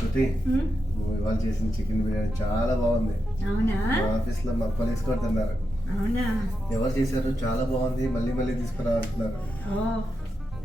శృతి నువ్వు ఇవాళ చేసిన చికెన్ బిర్యానీ చాలా బాగుంది. అవునా? మా ఆఫీస్లో మా కొలీగ్స్ కూడా తిన్నారు. ఎవరు చేశారు? చాలా బాగుంది మళ్ళీ మళ్ళీ తీసుకురా అంటున్నారు ఓ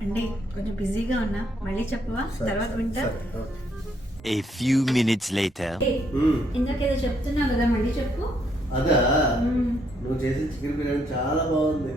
అండి కొంచెం బిజీగా ఉన్నా. మళ్ళీ చెప్పవా? తర్వాత వింటా. A few minutes later. ఇందాకేదో చెప్తున్నావు కదా మళ్ళీ చెప్పు. అదా? నువ్వు చేసిన చికెన్ బిర్యానీ చాలా బాగుంది.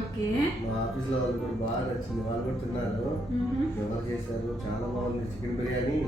ఓకే. మా ఆఫీస్లో వాళ్ళు కూడా బాగా నచ్చింది. వాళ్ళు కూడా తిన్నారు. ఎవరు చేశారు? చాలా బాగుంది చికెన్ బిర్యానీ.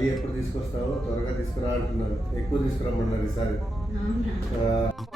మళ్ళీ ఎప్పుడు తీసుకొస్తావో త్వరగా తీసుకురా అంటున్నారు. ఎక్కువ తీసుకురమ్మన్నారు ఈసారి. అవునా? ఆ,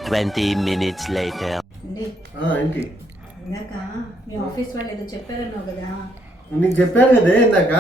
20 minutes later. అండి ఆ, ఏంటి? ఇందాక మీ ఆఫీస్ వాళ్ళు ఏదో చెప్పారన్నావు కదా. నీకు చెప్పాను కదే ఇందాక?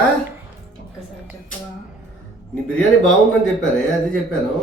ఒక్కసారి చెప్పవా నీ బిర్యానీ బాగుందని చెప్పారే అది చెప్పాను.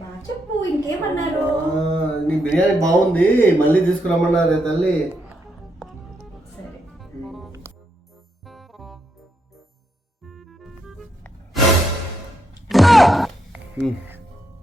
బాగా చెప్పు ఇంకేమన్నారు? ఆ, నీ బిర్యానీ బాగుంది మళ్ళీ తీసుకురమ్మన్నారే తల్లి. సరే.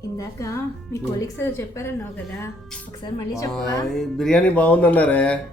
ఇందాక మీ కొలీగ్స్ ఏదో చెప్పారన్నావు కదా. ఒకసారి మళ్ళీ చెప్పవా? బిర్యానీ బాగుందన్నారే.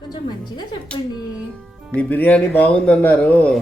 కొంచెం మంచిగా చెప్పండి. మీ బిర్యానీ బాగుందన్నారు.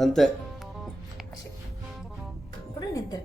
అంతే. ఇప్పుడు నిద్ర.